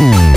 Mm.